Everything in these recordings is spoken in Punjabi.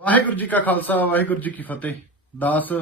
ਵਾਹਿਗੁਰੂ ਜੀ ਕਾ ਖਾਲਸਾ, ਵਾਹਿਗੁਰੂ ਜੀ ਕੀ ਫਤਿਹ। ਦਾਸ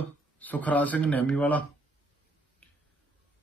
ਸੁਖਰਾਜ ਸਿੰਘ ਨੈਮੀ ਵਾਲਾ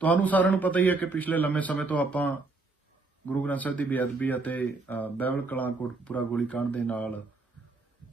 ਤੁਹਾਨੂੰ ਸਾਰਿਆਂ ਨੂੰ ਪਤਾ ਹੀ ਹੈ ਕਿ ਪਿਛਲੇ ਲੰਮੇ ਸਮੇਂ ਤੋਂ ਆਪਾਂ ਗੁਰੂ ਗ੍ਰੰਥ ਸਾਹਿਬ ਦੀ ਬੇਅਦਬੀ ਅਤੇ ਬਹਿਬਲ ਕਲਾਂ ਕੋਟਪੁਰਾ ਗੋਲੀकांड ਦੇ ਨਾਲ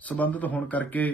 ਸੰਬੰਧਿਤ ਹੋਣ ਕਰਕੇ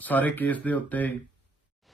ਸਾਰੇ ਕੇਸ ਦੇ ਉੱਤੇ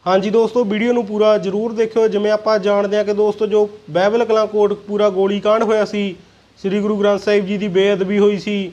ਹਾਂਜੀ ਦੋਸਤੋ, ਵੀਡੀਓ ਨੂੰ ਪੂਰਾ ਜ਼ਰੂਰ ਦੇਖਿਓ। ਜਿਵੇਂ ਆਪਾਂ ਜਾਣਦੇ ਹਾਂ ਕਿ ਦੋਸਤੋ, ਜੋ ਬਹਿਬਲ ਕਲਾਂ ਕੋਟਪੁਰਾ ਗੋਲੀकांड ਹੋਇਆ ਸੀ, ਸ੍ਰੀ ਗੁਰੂ ਗ੍ਰੰਥ ਸਾਹਿਬ ਜੀ ਦੀ ਬੇਅਦਬੀ ਹੋਈ ਸੀ।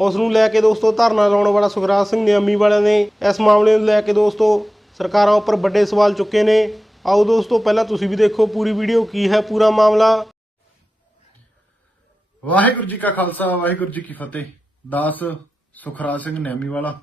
ਉਸ ਨੂੰ ਲੈ ਕੇ ਦੋਸਤੋ ਧਰਨਾ ਲਾਉਣ ਵਾਲਾ ਸੁਖਰਾਜ ਸਿੰਘ ਨਿਆਮੀ ਵਾਲਿਆਂ ਨੇ ਇਸ ਮਾਮਲੇ ਨੂੰ ਲੈ ਕੇ ਦੋਸਤੋ ਸਰਕਾਰਾਂ ਉੱਪਰ ਵੱਡੇ ਸਵਾਲ ਚੁੱਕੇ ਨੇ। ਆਓ ਦੋਸਤੋ ਪਹਿਲਾਂ ਤੁਸੀਂ ਵੀ ਦੇਖੋ ਪੂਰੀ ਵੀਡੀਓ ਕੀ ਹੈ ਪੂਰਾ ਮਾਮਲਾ। ਵਾਹਿਗੁਰੂ ਜੀ ਕਾ ਖਾਲਸਾ ਵਾਹਿਗੁਰੂ ਜੀ ਕੀ ਫਤਿਹ। ਦਾਸ ਸੁਖਰਾਜ ਸਿੰਘ ਨਿਆਮੀ ਵਾਲਾ।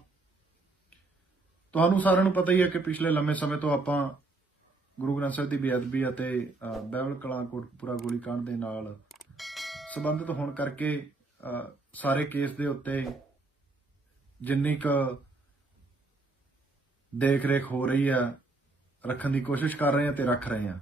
ਤੁਹਾਨੂੰ ਸਾਰਿਆਂ ਨੂੰ ਪਤਾ ਹੀ ਹੈ ਕਿ ਪਿਛਲੇ ਲੰਮੇ ਸਮੇਂ ਤੋਂ ਆਪਾਂ ਗੁਰੂ ਗ੍ਰੰਥ ਸਾਹਿਬ ਦੀ ਬੇਅਦਬੀ ਅਤੇ ਅ, ਕਲਾਂ ਕੋਟਪੂਰਾ ਗੋਲੀकांड ਦੇ ਨਾਲ ਸੰਬੰਧਿਤ ਹੋਣ ਕਰਕੇ ਸਾਰੇ ਕੇਸ ਦੇ ਉੱਤੇ ਜਿੰਨੀ ਕ ਦੇਖ ਰੇਖ ਹੋ ਰਹੀ ਹੈ, ਰੱਖਣ ਦੀ ਕੋਸ਼ਿਸ਼ ਕਰ ਰਹੇ ਹਾਂ ਤੇ ਰੱਖ ਰਹੇ ਹਾਂ।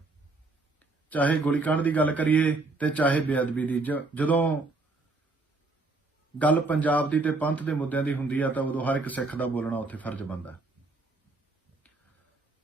ਚਾਹੇ ਗੋਲੀकांड ਦੀ ਗੱਲ ਕਰੀਏ ਤੇ ਚਾਹੇ ਬੇਅਦਬੀ ਦੀ, ਜ- ਜਦੋਂ ਗੱਲ ਪੰਜਾਬ ਦੀ ਤੇ ਪੰਥ ਦੇ ਮੁੱਦਿਆਂ ਦੀ ਹੁੰਦੀ ਆ, ਤਾਂ ਉਦੋਂ ਹਰ ਇੱਕ ਸਿੱਖ ਦਾ ਬੋਲਣਾ ਉੱਥੇ ਫਰਜ਼ ਬਣਦਾ।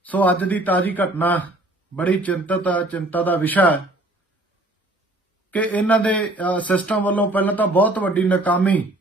ਸੋ ਅੱਜ ਦੀ ਤਾਜੀ ਘਟਨਾ ਬੜੀ ਚਿੰਤਤ ਆ, ਚਿੰਤਾ ਦਾ ਵਿਸ਼ਾ ਹੈ। ਕਿ ਇਹਨਾਂ ਦੇ ਸਿਸਟਮ ਵੱਲੋਂ ਪਹਿਲਾਂ ਤਾਂ ਬਹੁਤ ਵੱਡੀ ਨਾਕਾਮੀ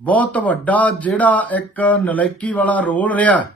ਬਹੁਤ ਵੱਡਾ ਜਿਹੜਾ ਇੱਕ ਨਲਾਇਕੀ ਵਾਲਾ ਰੋਲ ਰਿਹਾ।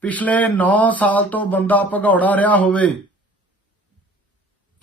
ਪਿਛਲੇ 9 ਸਾਲ ਤੋਂ ਬੰਦਾ ਭਗੌੜਾ ਰਿਹਾ ਹੋਵੇ।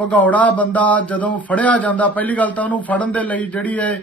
ਭਗੌੜਾ ਬੰਦਾ ਜਦੋਂ ਫੜਿਆ ਜਾਂਦਾ ਪਹਿਲੀ ਗੱਲ ਤਾਂ ਉਹਨੂੰ ਫੜਨ ਦੇ ਲਈ ਜਿਹੜੀ ਹੈ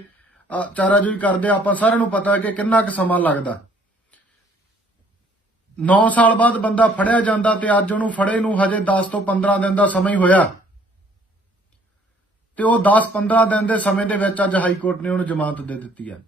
ਅ, ਚਾਰਾਜੋਈ ਕਰਦੇ ਆਪਾਂ ਸਾਰਿਆਂ ਨੂੰ ਪਤਾ ਕਿ ਕਿੰਨਾ ਕੁ ਸਮਾਂ ਲੱਗਦਾ। 9 ਸਾਲ ਬਾਅਦ ਬੰਦਾ ਫੜਿਆ ਜਾਂਦਾ ਤੇ ਅੱਜ ਉਹਨੂੰ ਫੜੇ ਨੂੰ ਹਜੇ 10 ਤੋਂ 15 ਦਿਨ ਦਾ ਸਮਾਂ ਹੀ ਹੋਇਆ। ਤੇ ਉਹ 10-15 ਦਿਨ ਦੇ ਸਮੇਂ ਦੇ ਵਿੱਚ ਅੱਜ ਹਾਈ ਕੋਰਟ ਨੇ ਉਹਨੂੰ ਜ਼ਮਾਨਤ ਦੇ ਦਿੱਤੀ ਹੈ।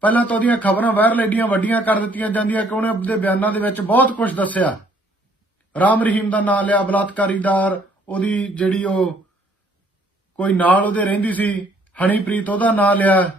ਪਹਿਲਾਂ ਤਾਂ ਉਹਦੀਆਂ ਖਬਰਾਂ ਵਾਇਰਲ ਏਡੀਆਂ ਵੱਡੀਆਂ ਕਰ ਦਿੱਤੀਆਂ ਜਾਂਦੀਆਂ ਕਿ ਉਹਨੇ ਆਪਣੇ ਬਿਆਨਾਂ ਦੇ ਵਿੱਚ ਬਹੁਤ ਕੁਝ ਦੱਸਿਆ। ਰਾਮ ਰਹੀਮ ਦਾ ਨਾਮ ਲਿਆ ਬਲਾਤਕਾਰੀਦਾਰ ਉਹਦੀ ਜਿਹੜੀ ਉਹ ਕੋਈ ਨਾਲ ਉਹਦੇ ਰਹਿੰਦੀ ਸੀ ਹਣੀਪ੍ਰੀਤ ਉਹਦਾ ਨਾਮ ਲਿਆ।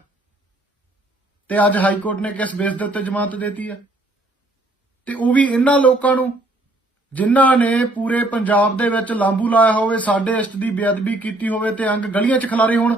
ਤੇ ਅੱਜ ਹਾਈ ਕੋਰਟ ਨੇ ਕਿਸ ਬੇਸ ਦੇ ਉੱਤੇ ਜ਼ਮਾਨਤ ਦੇਤੀ ਹੈ? ਤੇ ਉਹ ਵੀ ਇਹਨਾਂ ਲੋਕਾਂ ਨੂੰ ਜਿਨ੍ਹਾਂ ਨੇ ਪੂਰੇ ਪੰਜਾਬ ਦੇ ਵਿੱਚ ਲਾਂਬੂ ਲਾਇਆ ਹੋਵੇ, ਸਾਡੇ ਇਸ਼ਟ ਦੀ ਬੇਅਦਬੀ ਕੀਤੀ ਹੋਵੇ ਤੇ ਅੰਗ ਗਲੀਆਂ 'ਚ ਖਿਲਾਰੇ ਹੋਣ।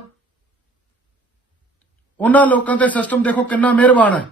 ਉਹਨਾਂ ਲੋਕਾਂ ਤੇ ਸਿਸਟਮ ਦੇਖੋ ਕਿੰਨਾ ਮਿਹਰਬਾਨ ਹੈ।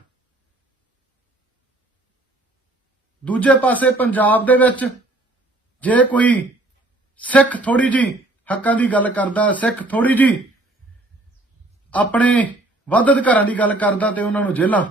ਦੂਜੇ ਪਾਸੇ ਪੰਜਾਬ ਦੇ ਵਿੱਚ ਜੇ ਕੋਈ ਸਿੱਖ ਥੋੜੀ ਜੀ ਹੱਕਾਂ ਦੀ ਗੱਲ ਕਰਦਾ, ਸਿੱਖ ਥੋੜੀ ਜੀ ਆਪਣੇ ਵੱਧ ਅਧਿਕਾਰਾਂ ਦੀ ਗੱਲ ਕਰਦਾ ਤੇ ਉਹਨਾਂ ਨੂੰ ਜੇਲਾਂ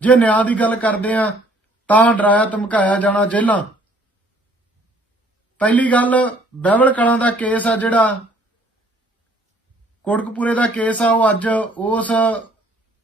ਜੇ ਨਿਆਂ ਦੀ ਗੱਲ ਕਰਦੇ ਆ ਤਾਂ ਡਰਾਇਆ ਧਮਕਾਇਆ ਜਾਣਾ ਜੇਲਾਂ ਪਹਿਲੀ ਗੱਲ, ਬਹਿਵਲ ਕਲਾਂ ਦਾ ਕੇਸ ਆ ਜਿਹੜਾ, ਕੋਟਕਪੂਰੇ ਦਾ ਕੇਸ ਆ, ਉਹ ਅੱਜ ਉਸ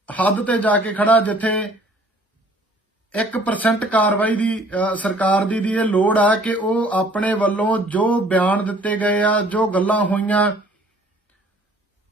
ਹੱਦ ਤੇ ਜਾ ਕੇ ਖੜਾ, ਜਿੱਥੇ 1% ਕਾਰਵਾਈ ਦੀ ਸਰਕਾਰ ਦੀ ਦੀ ਇਹ ਲੋੜ ਆ ਕਿ ਉਹ ਆਪਣੇ ਵੱਲੋਂ ਜੋ ਬਿਆਨ ਦਿੱਤੇ ਗਏ ਆ, ਜੋ ਗੱਲਾਂ ਹੋਈਆਂ,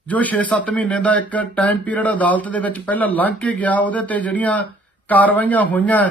ਜੋ 6-7 ਮਹੀਨੇ ਦਾ ਇੱਕ ਟਾਈਮ ਪੀਰੀਅਡ ਅਦਾਲਤ ਦੇ ਵਿੱਚ ਪਹਿਲਾਂ ਲੰਘ ਕੇ ਗਿਆ, ਉਹਦੇ ਤੇ ਜਿਹੜੀਆਂ ਕਾਰਵਾਈਆਂ ਹੋਈਆਂ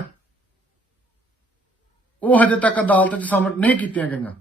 ਉਹ ਹਜੇ ਤੱਕ ਅਦਾਲਤ 'ਚ ਸਬਮਿਟ ਨਹੀਂ ਕੀਤੀਆਂ ਗਈਆਂ।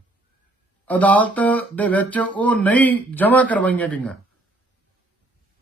ਅਦਾਲਤ ਦੇ ਵਿੱਚ ਉਹ ਨਹੀਂ ਜਮ੍ਹਾਂ ਕਰਵਾਈਆਂ ਗਈਆਂ।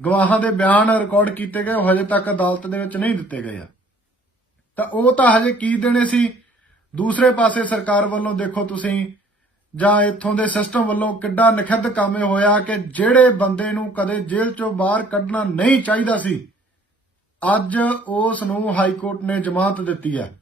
ਗਵਾਹਾਂ ਦੇ ਬਿਆਨ ਰਿਕਾਰਡ ਕੀਤੇ ਗਏ, ਉਹ ਹਜੇ ਤੱਕ ਅਦਾਲਤ ਦੇ ਵਿੱਚ ਨਹੀਂ ਦਿੱਤੇ ਗਏ ਆ। ਤਾਂ ਉਹ ਤਾਂ ਹਜੇ ਕੀ ਦੇਣੇ ਸੀ? ਦੂਸਰੇ ਪਾਸੇ ਸਰਕਾਰ ਵੱਲੋਂ ਦੇਖੋ ਤੁਸੀਂ, ਜਾਂ ਇੱਥੋਂ ਦੇ ਸਿਸਟਮ ਵੱਲੋਂ ਕਿੱਡਾ ਨਖਿੱਧ ਕੰਮ ਇਹ ਹੋਇਆ ਕਿ ਜਿਹੜੇ ਬੰਦੇ ਨੂੰ ਕਦੇ ਜੇਲ੍ਹ ਚੋਂ ਬਾਹਰ ਕੱਢਣਾ ਨਹੀਂ ਚਾਹੀਦਾ ਸੀ, ਅੱਜ ਉਸ ਨੂੰ ਹਾਈ ਕੋਰਟ ਨੇ ਜ਼ਮਾਨਤ ਦਿੱਤੀ ਹੈ।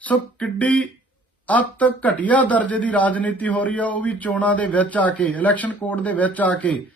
ਸੋ ਕਿੱਡੀ ਅਤ ਘਟੀਆ ਦਰਜੇ ਦੀ ਰਾਜਨੀਤੀ ਹੋ ਰਹੀ ਆ, ਉਹ ਵੀ ਚੋਣਾਂ ਦੇ ਵਿੱਚ ਆ ਕੇ ਇਲੈਕਸ਼ਨ ਕੋਡ ਦੇ ਵਿੱਚ ਆ ਕੇ।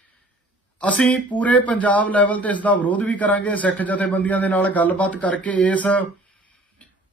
ਅਸੀਂ ਪੂਰੇ ਪੰਜਾਬ ਲੈਵਲ ਤੇ ਇਸ ਦਾ ਵਿਰੋਧ ਵੀ ਕਰਾਂਗੇ, ਸਿੱਖ ਜਥੇਬੰਦੀਆਂ ਦੇ ਨਾਲ ਗੱਲਬਾਤ ਕਰਕੇ ਇਸ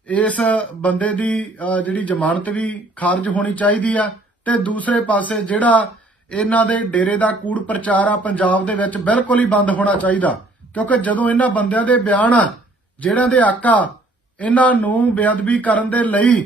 ਇਸ ਬੰਦੇ ਦੀ ਜਿਹੜੀ ਜ਼ਮਾਨਤ ਵੀ ਖਾਰਜ ਹੋਣੀ ਚਾਹੀਦੀ ਆ। ਤੇ ਦੂਸਰੇ ਪਾਸੇ ਜਿਹੜਾ ਇਹਨਾਂ ਦੇ ਡੇਰੇ ਦਾ ਕੂੜ ਪ੍ਰਚਾਰ ਆ, ਪੰਜਾਬ ਦੇ ਵਿੱਚ ਬਿਲਕੁਲ ਹੀ ਬੰਦ ਹੋਣਾ ਚਾਹੀਦਾ। ਕਿਉਂਕਿ ਜਦੋਂ ਇਹਨਾਂ ਬੰਦਿਆਂ ਦੇ ਬਿਆਨ ਆ ਜਿਹੜਿਆਂ ਦੇ ਆਕਾ ਇਹਨਾਂ ਨੂੰ ਬੇਅਦਬੀ ਕਰਨ ਦੇ ਲਈ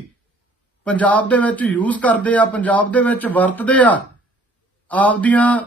ਪੰਜਾਬ ਦੇ ਵਿੱਚ ਯੂਜ਼ ਕਰਦੇ ਆ, ਪੰਜਾਬ ਦੇ ਵਿੱਚ ਵਰਤਦੇ ਆ, ਆਪਦੀਆਂ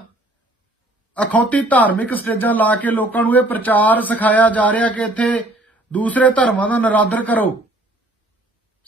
ਅਖੌਤੀ ਧਾਰਮਿਕ ਸਟੇਜਾਂ ਲਾ ਕੇ ਲੋਕਾਂ ਨੂੰ ਇਹ ਪ੍ਰਚਾਰ ਸਿਖਾਇਆ ਜਾ ਰਿਹਾ ਕਿ ਇੱਥੇ ਦੂਸਰੇ ਧਰਮਾਂ ਦਾ ਨਰਾਦਰ ਕਰੋ।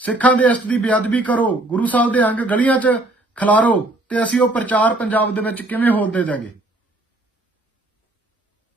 ਸਿੱਖਾਂ ਦੇ ਇਸ ਦੀ ਬੇਅਦਬੀ ਕਰੋ, ਗੁਰੂ ਸਾਹਿਬ ਦੇ ਅੰਗ ਗਲੀਆਂ 'ਚ ਖਿਲਾਰੋ ਤੇ ਅਸੀਂ ਉਹ ਪ੍ਰਚਾਰ ਪੰਜਾਬ ਦੇ ਵਿੱਚ ਕਿਵੇਂ ਹੋਣ ਦੇ ਦਾਂਗੇ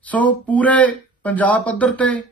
ਸੋ ਪੂਰੇ ਪੰਜਾਬ ਪੱਧਰ ਤੇ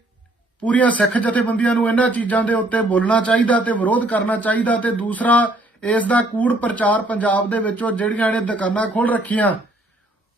ਪੂਰੀਆਂ ਸਿੱਖ ਜਥੇਬੰਦੀਆਂ ਨੂੰ ਇਹਨਾਂ ਚੀਜ਼ਾਂ ਦੇ ਉੱਤੇ ਬੋਲਣਾ ਚਾਹੀਦਾ ਤੇ ਵਿਰੋਧ ਕਰਨਾ ਚਾਹੀਦਾ ਤੇ ਦੂਸਰਾ, ਇਸ ਦਾ ਕੂੜ ਪ੍ਰਚਾਰ ਪੰਜਾਬ ਦੇ ਵਿੱਚੋਂ ਜਿਹੜੀਆਂ ਇਹਨੇ ਦੁਕਾਨਾਂ ਖੋਲ ਰੱਖੀਆਂ,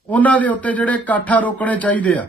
ਉਹਨਾਂ ਦੇ ਉੱਤੇ ਜਿਹੜੇ ਕਾਠਾ ਰੋਕਣੇ ਚਾਹੀਦੇ ਆ।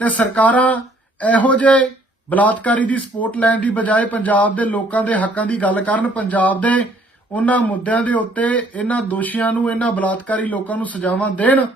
ਤੇ ਸਰਕਾਰਾਂ ਇਹੋ ਜਿਹੇ ਬਲਾਤਕਾਰੀ ਦੀ ਸਪੋਰਟ ਲੈਣ ਦੀ ਬਜਾਏ ਪੰਜਾਬ ਦੇ ਲੋਕਾਂ ਦੇ ਹੱਕਾਂ ਦੀ ਗੱਲ ਕਰਨ, ਪੰਜਾਬ ਦੇ ਉਹਨਾਂ ਮੁੱਦਿਆਂ ਦੇ ਉੱਤੇ ਇਹਨਾਂ ਦੋਸ਼ੀਆਂ ਨੂੰ, ਇਹਨਾਂ ਬਲਾਤਕਾਰੀ ਲੋਕਾਂ ਨੂੰ ਸਜ਼ਾਵਾਂ ਦੇਣ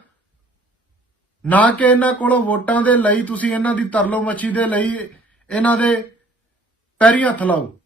ਨਾ ਕਿ ਇਹਨਾਂ ਕੋਲੋਂ ਵੋਟਾਂ ਦੇ ਲਈ ਤੁਸੀਂ ਇਹਨਾਂ ਦੀ ਤਰਲੋ ਮੱਛੀ ਦੇ ਲਈ ਇਹਨਾਂ ਦੇ ਪੈਰੀ ਹੱਥ ਲਾਓ।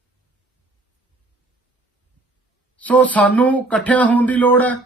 ਸੋ ਸਾਨੂੰ ਇਕੱਠਿਆਂ ਹੋਣ ਦੀ ਲੋੜ ਹੈ।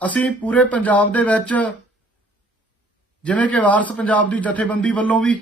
ਅਸੀਂ ਪੂਰੇ ਪੰਜਾਬ ਦੇ ਵਿੱਚ, ਜਿਵੇਂ ਕਿ ਵਾਰਸ ਪੰਜਾਬ ਦੀ ਜਥੇਬੰਦੀ ਵੱਲੋਂ ਵੀ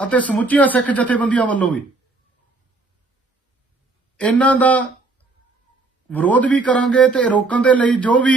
ਅਤੇ ਸਮੁੱਚੀਆਂ ਸਿੱਖ ਜਥੇਬੰਦੀਆਂ ਵੱਲੋਂ ਵੀ, ਇਹਨਾਂ ਦਾ ਵਿਰੋਧ ਵੀ ਕਰਾਂਗੇ ਤੇ ਰੋਕਣ ਦੇ ਲਈ ਜੋ ਵੀ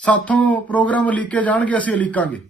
ਸਾਥੋਂ ਪ੍ਰੋਗਰਾਮ ਲਿਖੇ ਜਾਣਗੇ, ਅਸੀਂ ਲਿਖਾਂਗੇ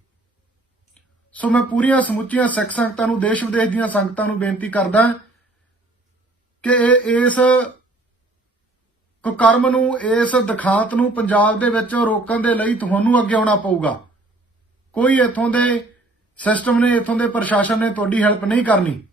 ਸੋ ਮੈਂ ਪੂਰੀਆਂ ਸਮੁੱਚੀਆਂ ਸਿੱਖ ਸੰਗਤਾਂ ਨੂੰ, ਦੇਸ਼ ਵਿਦੇਸ਼ ਦੀਆਂ ਸੰਗਤਾਂ ਨੂੰ ਬੇਨਤੀ ਕਰਦਾ ਕਿ ਇਹ ਇਸ ਕੁਕਰਮ ਨੂੰ, ਇਸ ਦਿਖਾਂਤ ਨੂੰ ਪੰਜਾਬ ਦੇ ਵਿੱਚ ਰੋਕਣ ਦੇ ਲਈ ਤੁਹਾਨੂੰ ਅੱਗੇ ਆਉਣਾ ਪਊਗਾ। ਕੋਈ ਇਥੋਂ ਦੇ ਸਿਸਟਮ ਨੇ, ਇਥੋਂ ਦੇ ਪ੍ਰਸ਼ਾਸਨ ਨੇ ਤੁਹਾਡੀ ਹੈਲਪ ਨਹੀਂ ਕਰਨੀ।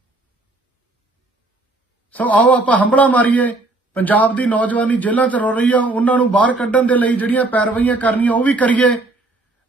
ਸੋ ਆਓ ਆਪਾਂ ਹੰਬੜਾ ਮਾਰੀਏ। ਪੰਜਾਬ ਦੀ ਨੌਜਵਾਨੀ ਜੇਲ੍ਹਾਂ 'ਚ ਰੋ ਰਹੀ ਆ, ਉਹਨਾਂ ਨੂੰ ਬਾਹਰ ਕੱਢਣ ਦੇ ਲਈ ਜਿਹੜੀਆਂ ਪੈਰਵਾਈਆਂ ਕਰਨੀਆਂ ਉਹ ਵੀ ਕਰੀਏ।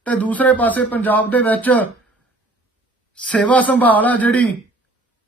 ਤੇ ਦੂਸਰੇ ਪਾਸੇ ਪੰਜਾਬ ਦੇ ਵਿੱਚ ਸੇਵਾ ਸੰਭਾਲ ਆ ਜਿਹੜੀ,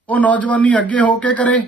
ਉਹ ਨੌਜਵਾਨੀ ਅੱਗੇ ਹੋ ਕੇ ਕਰੇ।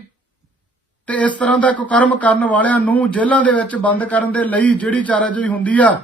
ਤੇ ਇਸ ਤਰ੍ਹਾਂ ਦਾ ਕੁਕਰਮ ਕਰਨ ਵਾਲਿਆਂ ਨੂੰ ਜੇਲ੍ਹਾਂ ਦੇ ਵਿੱਚ ਬੰਦ ਕਰਨ ਦੇ ਲਈ ਜਿਹੜੀ ਚਾਰਾਜੋਈ ਹੁੰਦੀ ਆ,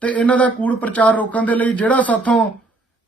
ਤੇ ਇਹਨਾਂ ਦਾ ਕੂੜ ਪ੍ਰਚਾਰ ਰੋਕਣ ਦੇ ਲਈ ਜਿਹੜਾ ਸਾਥੋਂ,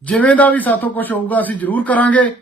ਜਿਵੇਂ ਦਾ ਵੀ ਸਾਥੋਂ ਕੁਝ ਹੋਊਗਾ ਅਸੀਂ ਜ਼ਰੂਰ ਕਰਾਂਗੇ।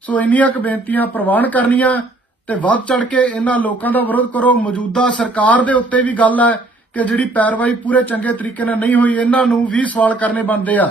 ਸੋ ਇੰਨੀਆਂ ਕੁ ਬੇਨਤੀਆਂ ਪ੍ਰਵਾਨ ਕਰਨੀਆਂ। ਤੇ ਵੱਧ ਚੜ ਕੇ ਇਹਨਾਂ ਲੋਕਾਂ ਦਾ ਵਿਰੋਧ ਕਰੋ। ਮੌਜੂਦਾ ਸਰਕਾਰ ਦੇ ਉੱਤੇ ਵੀ ਗੱਲ ਹੈ ਕਿ ਜਿਹੜੀ ਪੈਰਵਾਈ ਪੂਰੇ ਚੰਗੇ ਤਰੀਕੇ ਨਾਲ ਨਹੀਂ ਹੋਈ, ਇਹਨਾਂ ਨੂੰ ਵੀ ਸਵਾਲ ਕਰਨੇ ਬਣਦੇ ਆ।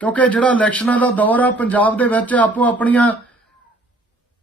ਕਿਉਂਕਿ ਜਿਹੜਾ ਇਲੈਕਸ਼ਨਾਂ ਦਾ ਦੌਰ ਆ, ਪੰਜਾਬ ਦੇ ਵਿੱਚ ਆਪੋ ਆਪਣੀਆਂ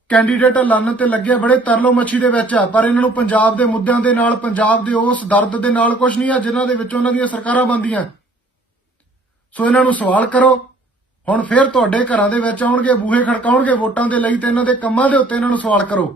ਕੈਂਡੀਡੇਟ ਲੰਨ ਤੇ ਲੱਗੇ ਬੜੇ ਤਰਲੋ ਮੱਛੀ ਦੇ ਵਿੱਚ ਆ, ਪਰ ਇਹਨਾਂ ਨੂੰ ਪੰਜਾਬ ਦੇ ਮੁੱਦਿਆਂ ਦੇ ਨਾਲ, ਪੰਜਾਬ ਦੇ ਉਸ ਦਰਦ ਦੇ ਨਾਲ ਕੁਝ ਨਹੀਂ ਆ, ਜਿਨ੍ਹਾਂ ਦੇ ਵਿੱਚ ਉਹਨਾਂ ਦੀਆਂ ਸਰਕਾਰਾਂ ਬੰਦੀਆਂ ਸੋ ਇਹਨਾਂ ਨੂੰ ਸਵਾਲ ਕਰੋ। ਹੁਣ ਫਿਰ ਤੁਹਾਡੇ ਘਰਾਂ ਦੇ ਵਿੱਚ ਆਉਣਗੇ, ਬੂਹੇ ਖੜਕਾਉਣਗੇ ਵੋਟਾਂ ਦੇ ਲਈ ਤੇ ਇਹਨਾਂ ਦੇ ਕੰਮਾਂ ਦੇ ਉੱਤੇ ਇਹਨਾਂ ਨੂੰ ਸਵਾਲ ਕਰੋ।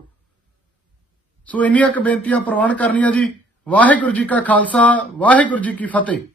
ਸੋ ਇੰਨੀਆਂ ਕੁ ਬੇਨਤੀਆਂ ਪ੍ਰਵਾਨ ਕਰਨੀਆਂ ਜੀ। ਵਾਹਿਗੁਰੂ ਜੀ ਕਾ ਖਾਲਸਾ, ਵਾਹਿਗੁਰੂ ਜੀ ਕੀ ਫਤਿਹ।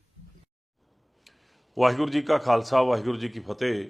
ਵਾਹਿਗੁਰੂ ਜੀ ਕਾ ਖਾਲਸਾ, ਵਾਹਿਗੁਰੂ ਜੀ ਕੀ ਫਤਿਹ।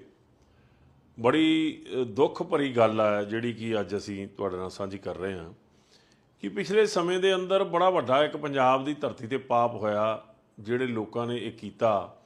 ਬੜੀ ਦੁੱਖ ਭਰੀ ਗੱਲ ਹੈ ਜਿਹੜੀ ਕਿ ਅੱਜ ਅਸੀਂ ਤੁਹਾਡੇ ਨਾਲ ਸਾਂਝੀ ਕਰ ਰਹੇ ਹਾਂ ਕਿ ਪਿਛਲੇ ਸਮੇਂ ਦੇ ਅੰਦਰ ਬੜਾ ਵੱਡਾ ਇੱਕ ਪੰਜਾਬ ਦੀ ਧਰਤੀ ਤੇ ਪਾਪ ਹੋਇਆ, ਜਿਹੜੇ ਲੋਕਾਂ ਨੇ ਇਹ ਕੀਤਾ।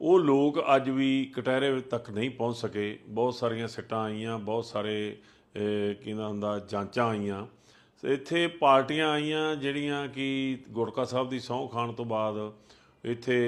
ਉਹ ਲੋਕ ਅੱਜ ਵੀ ਕਟਹਿਰੇ ਤੱਕ ਨਹੀਂ ਪਹੁੰਚ ਸਕੇ। ਬਹੁਤ ਸਾਰੀਆਂ ਸਿੱਟਾਂ ਆਈਆਂ ਬਹੁਤ ਸਾਰੇ ਅ, ਕਿਹਦਾ ਹੁੰਦਾ ਜਾਂਚਾਂ ਆਈਆਂ। ਇੱਥੇ ਪਾਰਟੀਆਂ ਆਈਆਂ ਜਿਹੜੀਆਂ ਕਿ ਗੁਰਕਾ ਸਾਹਿਬ ਦੀ ਸਹੁੰ ਖਾਣ ਤੋਂ ਬਾਅਦ ਇੱਥੇ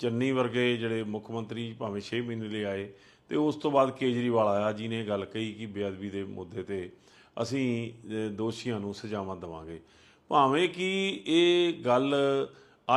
ਚੰਨੀ ਵਰਗੇ ਜਿਹੜੇ ਮੁੱਖ ਮੰਤਰੀ ਭਾਵੇਂ 6 ਮਹੀਨੇ ਲਈ ਆਏ ਤੇ ਉਸ ਤੋਂ ਬਾਅਦ ਕੇਜਰੀਵਾਲ ਆਇਆ ਜਿਹਨੇ ਇਹ ਗੱਲ ਕਹੀ ਕਿ ਬੇਅਦਬੀ ਦੇ ਮੁੱਦੇ ਤੇ ਅਸੀਂ ਦੋਸ਼ੀਆਂ ਨੂੰ ਸਜ਼ਾਵਾਂ ਦੇਵਾਂਗੇ। ਭਾਵੇਂ ਕਿ ਇਹ ਗੱਲ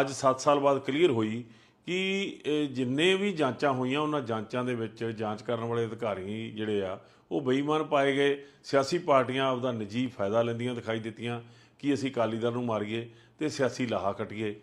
ਅੱਜ 7 ਸਾਲ ਬਾਅਦ ਕਲੀਅਰ ਹੋਈ ਕਿ ਜਿੰਨੇ ਵੀ ਜਾਂਚਾਂ ਹੋਈਆਂ, ਉਹਨਾਂ ਜਾਂਚਾਂ ਦੇ ਵਿੱਚ ਜਾਂਚ ਕਰਨ ਵਾਲੇ ਅਧਿਕਾਰੀ ਜਿਹੜੇ ਆ, ਉਹ ਬੇਈਮਾਨ ਪਾਏ ਗਏ। ਸਿਆਸੀ ਪਾਰਟੀਆਂ ਆਪਦਾ ਨਿੱਜੀ ਫਾਇਦਾ ਲੈਂਦੀਆਂ ਦਿਖਾਈ ਦਿੱਤੀਆਂ ਕਿ ਅਸੀਂ ਅਕਾਲੀ ਦਲ ਨੂੰ ਮਾਰੀਏ ਤੇ ਸਿਆਸੀ ਲਾਹਾ ਕੱਟੀਏ।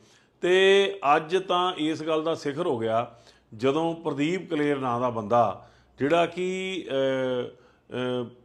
ਤੇ ਅੱਜ ਤਾਂ ਇਸ ਗੱਲ ਦਾ ਸਿਖਰ ਹੋ ਗਿਆ, ਜਦੋਂ ਪ੍ਰਦੀਪ ਕਲੇਰ ਨਾਂ ਦਾ ਬੰਦਾ, ਜਿਹੜਾ ਕਿ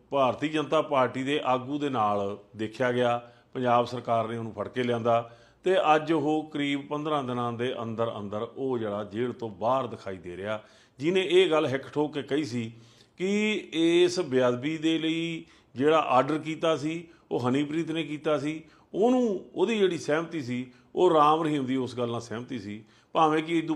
ਭਾਰਤੀ ਜਨਤਾ ਪਾਰਟੀ ਦੇ ਆਗੂ ਦੇ ਨਾਲ ਦੇਖਿਆ ਗਿਆ, ਪੰਜਾਬ ਸਰਕਾਰ ਨੇ ਉਹਨੂੰ ਫੜ ਕੇ ਲਿਆਂਦਾ। ਤੇ ਅੱਜ ਉਹ ਕਰੀਬ 15 ਦਿਨਾਂ ਦੇ ਅੰਦਰ ਅੰਦਰ ਉਹ ਜਿਹੜਾ ਜੇਲ੍ਹ ਤੋਂ ਬਾਹਰ ਦਿਖਾਈ ਦੇ ਰਿਹਾ। ਜਿਨੇ ਇਹ ਗੱਲ ਹਿੱਕ ਠੋਕ ਕੇ ਕਹੀ ਸੀ ਕਿ ਇਸ ਬੇਅਦਬੀ ਦੇ ਲਈ ਜਿਹੜਾ ਆਰਡਰ ਕੀਤਾ ਸੀ, ਉਹ ਹਨੀਪ੍ਰੀਤ ਨੇ ਕੀਤਾ ਸੀ। ਉਹਨੂੰ, ਉਹਦੀ ਜਿਹੜੀ ਸਹਿਮਤੀ ਸੀ, ਉਹ ਰਾਮ ਰਹੀਮ ਦੀ ਉਸ ਗੱਲ ਨਾਲ ਸਹਿਮਤੀ ਸੀ। ਭਾਵੇਂ ਕਿ ਇਦੋਂ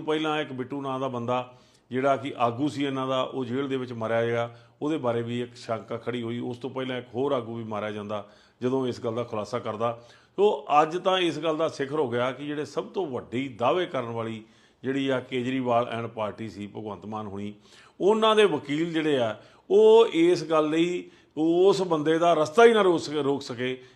ਪਹਿਲਾਂ ਇੱਕ ਬਿੱਟੂ ਨਾਂ ਦਾ ਬੰਦਾ, ਜਿਹੜਾ ਕਿ ਆਗੂ ਸੀ ਇਹਨਾਂ ਦਾ, ਉਹ ਜੇਲ੍ਹ ਦੇ ਵਿੱਚ ਮਾਰਿਆ ਗਿਆ। ਉਹਦੇ ਬਾਰੇ ਵੀ ਇੱਕ ਸ਼ੰਕਾ ਖੜੀ ਹੋਈ। ਉਸ ਤੋਂ ਪਹਿਲਾਂ ਇੱਕ ਹੋਰ ਆਗੂ ਵੀ ਮਾਰਿਆ ਜਾਂਦਾ, ਜਦੋਂ ਇਸ ਗੱਲ ਦਾ ਖੁਲਾਸਾ ਕਰਦਾ। ਸੋ ਅੱਜ ਤਾਂ ਇਸ ਗੱਲ ਦਾ ਸਿਖਰ ਹੋ ਗਿਆ ਕਿ ਜਿਹੜੇ ਸਭ ਤੋਂ ਵੱਡੀ ਦਾਅਵੇ ਕਰਨ ਵਾਲੀ ਜਿਹੜੀ ਆ ਕੇਜਰੀਵਾਲ ਐਂਡ ਪਾਰਟੀ ਸੀ, ਭਗਵੰਤ ਮਾਨ ਹੁਣੀ, ਉਹਨਾਂ ਦੇ ਵਕੀਲ ਜਿਹੜੇ ਆ, ਉਹ ਇਸ ਗੱਲ ਲਈ ਉਸ ਬੰਦੇ ਦਾ ਰਸਤਾ ਹੀ ਨਾ ਰੋਕ ਸਕੇ ਰੋਕ ਸਕੇ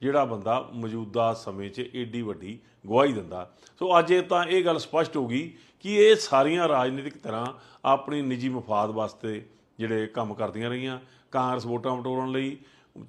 ਜਿਹੜਾ ਬੰਦਾ ਮੌਜੂਦਾ ਸਮੇਂ 'ਚ ਏਡੀ ਵੱਡੀ ਗਵਾਹੀ ਦਿੰਦਾ। ਸੋ ਅੱਜ ਇਹ ਤਾਂ ਇਹ ਗੱਲ ਸਪਸ਼ਟ ਹੋ ਗਈ ਕਿ ਇਹ ਸਾਰੀਆਂ ਰਾਜਨੀਤਿਕ ਤਰ੍ਹਾਂ ਆਪਣੀ ਨਿੱਜੀ ਮਫਾਦ ਵਾਸਤੇ ਜਿਹੜੇ ਕੰਮ ਕਰਦੀਆਂ ਰਹੀਆਂ, ਕਾਂਗਰਸ ਵੋਟਾਂ ਵਟੋਰਨ ਲਈ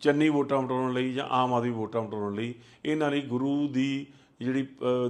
ਚੰਨੀ ਵੋਟਾਂ ਵਟਾਉਣ ਲਈ ਜਾਂ ਆਮ ਆਦਮੀ ਵੋਟਾਂ ਵਟਾਉਣ ਲਈ ਇਹਨਾਂ ਨੇ ਗੁਰੂ ਦੀ ਜਿਹੜੀ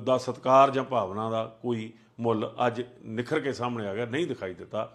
ਦਾ ਸਤਕਾਰ ਜਾਂ ਭਾਵਨਾ ਦਾ ਕੋਈ ਮੁੱਲ ਅੱਜ ਨਿਖਰ ਕੇ ਸਾਹਮਣੇ ਆ ਗਿਆ, ਨਹੀਂ ਦਿਖਾਈ ਦਿੱਤਾ।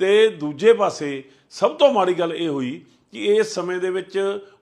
ਤੇ ਦੂਜੇ ਪਾਸੇ ਸਭ ਤੋਂ ਮਾੜੀ ਗੱਲ ਇਹ ਹੋਈ ਕਿ ਇਸ ਸਮੇਂ ਦੇ ਵਿੱਚ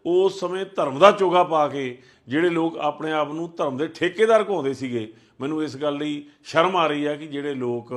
ਉਸ ਸਮੇਂ ਧਰਮ ਦਾ ਚੋਗਾ ਪਾ ਕੇ ਜਿਹੜੇ ਲੋਕ ਆਪਣੇ ਆਪ ਨੂੰ ਧਰਮ ਦੇ ਠੇਕੇਦਾਰ ਕਹਾਉਂਦੇ ਸੀਗੇ, ਮੈਨੂੰ ਇਸ ਗੱਲ ਲਈ ਸ਼ਰਮ ਆ ਰਹੀ ਹੈ ਕਿ ਜਿਹੜੇ ਲੋਕ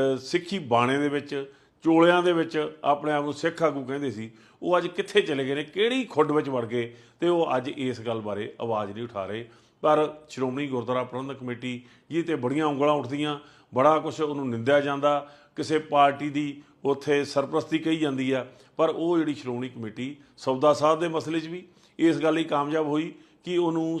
ਸਿੱਖੀ ਬਾਣੇ ਦੇ ਵਿੱਚ ਚੋਲਿਆਂ ਦੇ ਵਿੱਚ ਆਪਣੇ ਆਪ ਨੂੰ ਸਿੱਖ ਆਗੂ ਕਹਿੰਦੇ ਸੀ, ਉਹ ਅੱਜ ਕਿੱਥੇ ਚਲੇ ਗਏ ਨੇ, ਕਿਹੜੀ ਖੁੱਡ ਵਿੱਚ ਵੜ ਗਏ ਤੇ ਉਹ ਅੱਜ ਇਸ ਗੱਲ ਬਾਰੇ ਆਵਾਜ਼ ਨਹੀਂ ਉਠਾ ਰਹੇ। ਪਰ ਸ਼੍ਰੋਮਣੀ ਗੁਰਦੁਆਰਾ ਪ੍ਰਬੰਧਕ ਕਮੇਟੀ ਜੀ ਤੇ ਬੜੀਆਂ ਉਂਗਲਾਂ ਉੱਠਦੀਆਂ, ਬੜਾ ਕੁਝ ਉਹਨੂੰ ਨਿੰਦਿਆ ਜਾਂਦਾ, ਕਿਸੇ ਪਾਰਟੀ ਦੀ ਉੱਥੇ ਸਰਪ੍ਰਸਤੀ ਕਹੀ ਜਾਂਦੀ ਆ, ਪਰ ਉਹ ਜਿਹੜੀ ਸ਼੍ਰੋਮਣੀ ਕਮੇਟੀ ਸੌਦਾ ਸਾਧ ਦੇ ਮਸਲੇ 'ਚ ਵੀ ਇਸ ਗੱਲ ਲਈ ਕਾਮਯਾਬ ਹੋਈ ਕਿ ਉਹਨੂੰ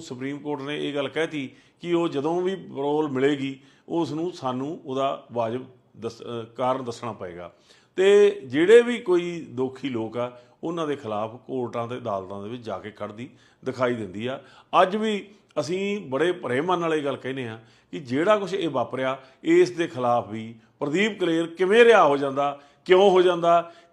ਸੁਪਰੀਮ ਕੋਰਟ ਨੇ ਇਹ ਗੱਲ ਕਹਿਤੀ ਕਿ ਉਹ ਜਦੋਂ ਵੀ ਪਰੋਲ ਮਿਲੇਗੀ, ਉਸ ਨੂੰ ਸਾਨੂੰ ਉਹਦਾ ਵਾਜਬ ਦੱਸ ਕਾਰਨ ਦੱਸਣਾ ਪਏਗਾ। ਤੇ ਜਿਹੜੇ ਵੀ ਕੋਈ ਦੋਖੀ ਲੋਕ ਆ, ਉਹਨਾਂ ਦੇ ਖਿਲਾਫ ਕੋਰਟਾਂ ਤੇ ਅਦਾਲਤਾਂ ਦੇ ਵਿੱਚ ਜਾ ਕੇ ਖੜਦੀ ਦਿਖਾਈ ਦਿੰਦੀ ਆ। ਅੱਜ ਵੀ ਅਸੀਂ ਬੜੇ ਭਰੇ ਮਨ ਨਾਲ ਇਹ ਗੱਲ ਕਹਿੰਦੇ ਆ ਕਿ ਜਿਹੜਾ ਕੁਝ ਇਹ ਵਾਪਰਿਆ, ਇਸ ਦੇ ਖਿਲਾਫ ਵੀ ਪ੍ਰਦੀਪ ਕਲੇਰ ਕਿਵੇਂ ਰਿਹਾ ਹੋ ਜਾਂਦਾ, ਕਿਉਂ ਹੋ ਜਾਂਦਾ,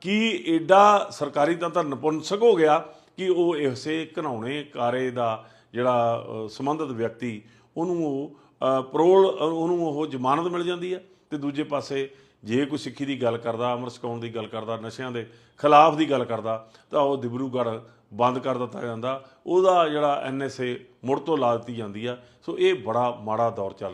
ਕਿ ਐਡਾ ਸਰਕਾਰੀ ਤੰਤਰ ਨਪੁੰਸਕ ਹੋ ਗਿਆ ਕਿ ਉਹ ਇਸੇ ਘਨਾਉਣੇ ਕਾਰੇ ਦਾ ਜਿਹੜਾ ਸੰਬੰਧਿਤ ਵਿਅਕਤੀ, ਉਹਨੂੰ ਉਹ ਪਰੋਲ, ਉਹਨੂੰ ਉਹ ਜ਼ਮਾਨਤ ਮਿਲ ਜਾਂਦੀ ਹੈ ਤੇ ਦੂਜੇ ਪਾਸੇ ਜੇ ਕੋਈ ਸਿੱਖੀ ਦੀ ਗੱਲ ਕਰਦਾ ਅੰਮ੍ਰਿਤ ਛਕਾਉਣ ਦੀ ਗੱਲ ਕਰਦਾ, ਨਸ਼ਿਆਂ ਦੇ ਖਿਲਾਫ ਦੀ ਗੱਲ ਕਰਦਾ, ਤਾਂ ਉਹ ਦਿਬਰੂਗੜ੍ਹ ਬੰਦ ਕਰ ਦਿੱਤਾ ਜਾਂਦਾ। ਉਹਦਾ ਜਿਹੜਾ ਐਨਐਸਏ ਮੁੜ ਤੋਂ ਲਾ ਦਿੱਤੀ ਜਾਂਦੀ ਆ। ਸੋ ਇਹ ਬੜਾ ਮਾੜਾ ਦੌਰ ਚੱਲ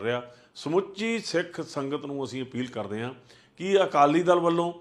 ਰਿਹਾ। ਸਮੁੱਚੀ ਸਿੱਖ ਸੰਗਤ ਨੂੰ ਅਸੀਂ ਅਪੀਲ ਕਰਦੇ ਹਾਂ ਕਿ ਅਕਾਲੀ ਦਲ ਵੱਲੋਂ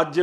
ਅੱਜ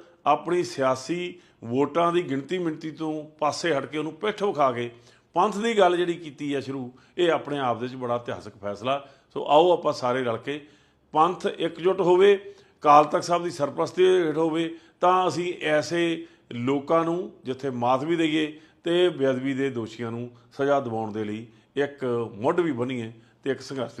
ਆਪਣੀ ਸਿਆਸੀ ਵੋਟਾਂ ਦੀ ਗਿਣਤੀ ਮਿਣਤੀ ਤੋਂ ਪਾਸੇ ਹਟ ਕੇ ਉਹਨੂੰ ਪਿੱਠ ਵਿਖਾ ਕੇ ਪੰਥ ਦੀ ਗੱਲ ਜਿਹੜੀ ਕੀਤੀ ਆ ਸ਼ੁਰੂ, ਇਹ ਆਪਣੇ ਆਪ ਦੇ ਵਿੱਚ ਬੜਾ ਇਤਿਹਾਸਕ ਫੈਸਲਾ। ਸੋ ਆਓ ਆਪਾਂ ਸਾਰੇ ਰਲ ਕੇ ਪੰਥ ਇਕਜੁੱਟ ਹੋਵੇ ਕਾਲ ਤਖਤ ਸਾਹਿਬ ਦੀ ਸਰਪ੍ਰਸਤੀ ਹੇਠ ਹੋਵੇ, ਤਾਂ ਅਸੀਂ ਐਸੇ ਲੋਕਾਂ ਨੂੰ ਜਿੱਥੇ ਮਾਤ ਵੀ ਦਈਏ ਤੇ ਬੇਅਦਬੀ ਦੇ ਦੋਸ਼ੀਆਂ ਨੂੰ ਸਜ਼ਾ ਦਿਵਾਉਣ ਦੇ ਲਈ ਇੱਕ ਮੁੱਢ ਵੀ ਬਣੀਏ ਤੇ ਇੱਕ ਸੰਘਰਸ਼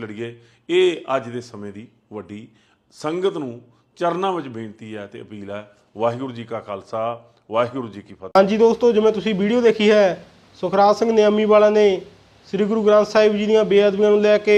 ਲੜੀਏ। ਇਹ ਅੱਜ ਦੇ ਸਮੇਂ ਦੀ ਵੱਡੀ ਸੰਗਤ ਨੂੰ ਚਰਨਾਂ ਵਿੱਚ ਬੇਨਤੀ ਹੈ ਤੇ ਅਪੀਲ ਹੈ। ਵਾਹਿਗੁਰੂ ਜੀ ਕਾ ਖਾਲਸਾ, ਵਾਹਿਗੁਰੂ ਜੀ ਕੀ ਫਤਿਹ। ਹਾਂਜੀ ਦੋਸਤੋ, ਜਿਵੇਂ ਤੁਸੀਂ ਵੀਡੀਓ ਦੇਖੀ ਹੈ, ਸੁਖਰਾਜ ਸਿੰਘ ਨਿਆਮੀ ਵਾਲਾ ਨੇ ਸ੍ਰੀ ਗੁਰੂ ਗ੍ਰੰਥ ਸਾਹਿਬ ਜੀ ਦੀਆਂ ਬੇਅਦਬੀਆਂ ਨੂੰ ਲੈ ਕੇ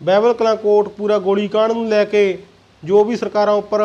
ਬਹਿਬਲ ਕਲਾਂ ਕੋਟ ਪੂਰਾ ਗੋਲੀकांड ਨੂੰ ਲੈ ਕੇ ਜੋ ਵੀ ਸਰਕਾਰਾਂ ਉੱਪਰ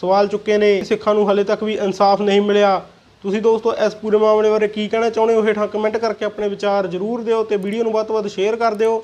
ਸਵਾਲ ਚੁੱਕੇ ਨੇ, ਸਿੱਖਾਂ ਨੂੰ ਹਲੇ ਤੱਕ ਵੀ ਇਨਸਾਫ ਨਹੀਂ ਮਿਲਿਆ। ਤੁਸੀਂ ਦੋਸਤੋ, ਇਸ ਪੂਰੇ ਮਾਮਲੇ ਬਾਰੇ ਕੀ ਕਹਿਣਾ ਚਾਹੁੰਦੇ ਹੋ? ਹੇਠਾਂ ਕਮੈਂਟ ਕਰਕੇ ਆਪਣੇ ਵਿਚਾਰ ਜ਼ਰੂਰ ਦਿਓ ਤੇ ਵੀਡੀਓ ਨੂੰ ਵੱਧ ਤੋਂ ਵੱਧ ਸ਼ੇਅਰ ਕਰ ਦਿਓ।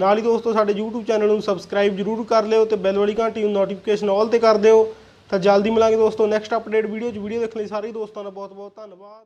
ਨਾਲ ਹੀ ਦੋਸਤੋ, ਸਾਡੇ YouTube ਚੈਨਲ ਨੂੰ ਸਬਸਕ੍ਰਾਈਬ ਜ਼ਰੂਰ ਕਰ ਲਿਓ ਤੇ ਬੈਲ ਵਾਲੀ ਘੰਟੀ ਨੂੰ ਨੋਟੀਫਿਕੇਸ਼ਨ ਆਲ ਤੇ ਕਰ ਦਿਓ। ਤਾਂ ਜਲਦੀ ਮਿਲਾਂਗੇ ਦੋਸਤੋ ਨੈਕਸਟ ਅਪਡੇਟ ਵੀਡੀਓ 'ਚ। ਵੀਡੀਓ ਦੇਖਣ ਲਈ ਸਾਰੇ ਦੋਸਤਾਂ ਦਾ ਬਹੁਤ ਬਹੁਤ ਧੰਨਵਾਦ।